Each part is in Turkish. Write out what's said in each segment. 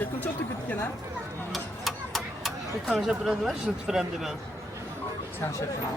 Yakın çok da kötü gene. Bir tane biraz var, şimdi tüpüremdi ben. Sen şey yapma.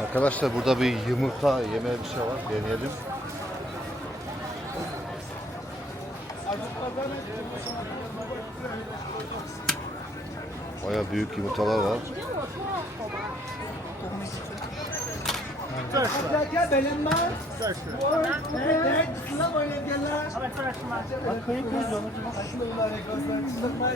Arkadaşlar burada bir yumurta yeme bir şey var. Deneyelim. Baya büyük yumurtalar var.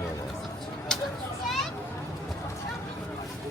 Diyor.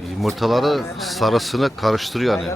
Yumurtaları sarısını karıştırıyor yani.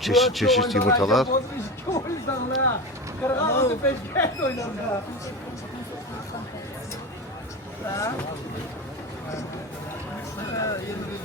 Çeşit çeşit yumurtalar.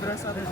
Biraz sadece.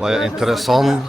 Baya enteresan.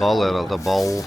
Bal herhalde bal.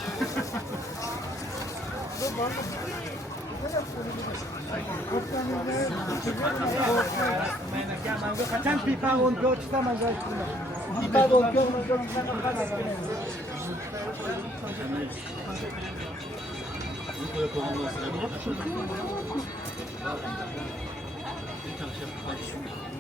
Çok bak yani melek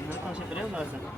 ve bu az zaman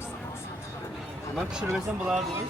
çok şeyler var.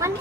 Bal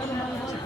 herhalde bal.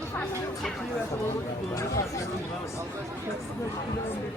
Ne tane şey biliyor musun sen? Bunlar pişirmesen bular değil.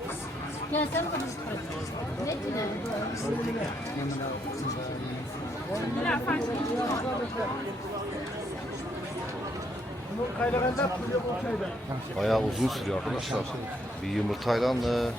Yazın. Gel? Bayağı uzun sürüyor arkadaşlar. Bir yumurtayla e,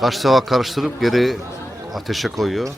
kaç sefer karıştırıp geri ateşe koyuyor.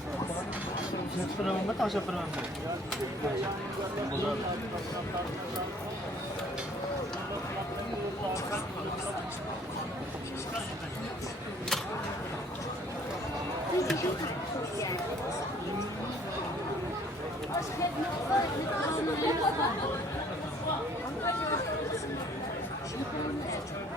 Tüpüremem mi? Taş yapıremem mi?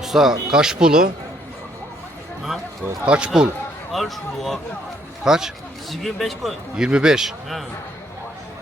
Usta kaç pulu? Ha? O Kaç pul? Al şu bu. Kaç? 25 koy. 25. Ha.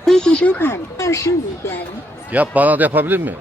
微信收款二十五元。 Yap bana da yapabilir mi?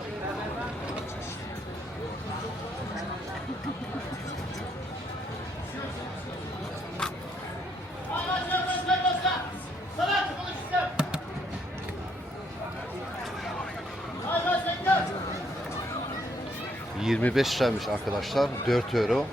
...25 liraymış arkadaşlar. 4 euro.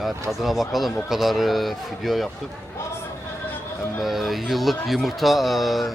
Yani tadına bakalım. O kadar e, video yaptık. Hem e, yıllık yumurta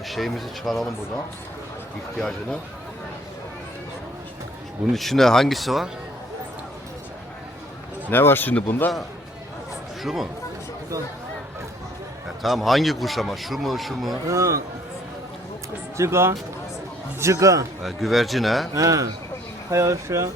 e, şeyimizi çıkaralım buradan. ihtiyacını. Bunun içinde hangisi var? Ne var şimdi bunda? Şu mu? Ya tamam hangi kuş ama şu mu şu mu? 嗯，这个，这个， Ha, güvercin ha? 嗯，还有是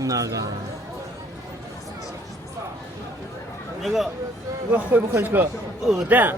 bunlardan. 那个那个会不会是个鹅蛋？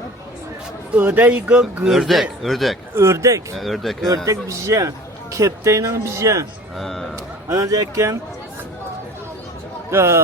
鹅蛋一个鹅 Ördek, ördek. ördek. Ha, ördek, ha. Ördek pişen.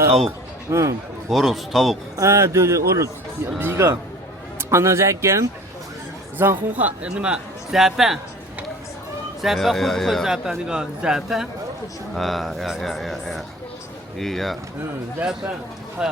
Tavuk, Hı. horoz, tavuk. Ha, doğru, oruz. Bir de. Anacıkken zanhunha, ne ma? Zaten. Zaten Ya, ya, 会不会 Ne kadar zaten? 板？ Ha, ya ya ya ya. İyi ya. 嗯，砧板，还有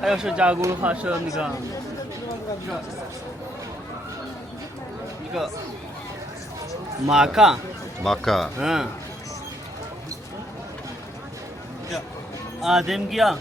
还有是加工的话是那个，一个马卡， Maka. 嗯，这 Ademgiya，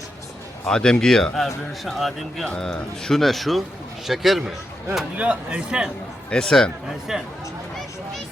Ademgiya. 啊，人是 Ademgiya， Ha, şu ne şu? Şeker mi? 嗯，那个 Esen， Esen. Esen，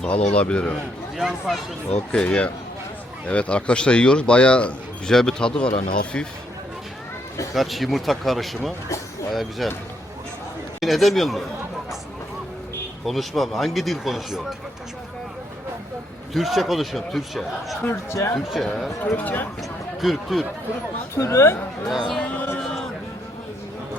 Bal olabilir o. 嗯，这样的话是那个。 Okey ya. Evet arkadaşlar yiyoruz. Baya güzel bir tadı var hani hafif. Birkaç yumurta karışımı. Baya güzel. Edemiyor mu? Konuşmam. Hangi dil konuşuyor? Türkçe konuşuyorum. Türkçe. Türkçe, Türkçe ha. Türkçe, Türk, Türk. türü.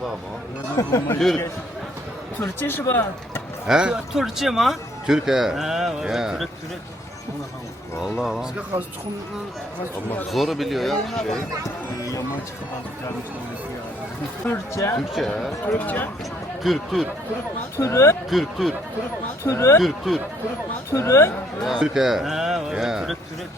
Vallahi ama. Türk. Türkçe 是吧？He? Türkçe mi? Türk he. Ha, Ya. Türk, Türk. Vallahi lan. Hozir tuxumni hozir Ama zoru biliyor ya şey. Yaman çıkıp aldıklarmış Türkçe, Türkçe he. Türkçe, Türk, Türk. türü, Türk, Türk. türü, Türk, Türk. türü. Ya. Türk he. Ha, Ya. Türk, Türk.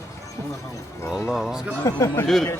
Vallahi lan. Türk.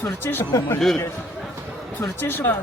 Türkçe, Türk. Türkçe 是吧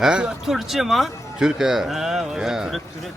？He? Türkçe mi? Türk he. Ha, Ya. Türk, Türk.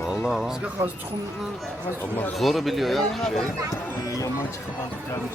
Vallahi lan. bizga hozir tuxumni hozir Ama zoru biliyor ya şey. Yaman çıkıp aldıklarmış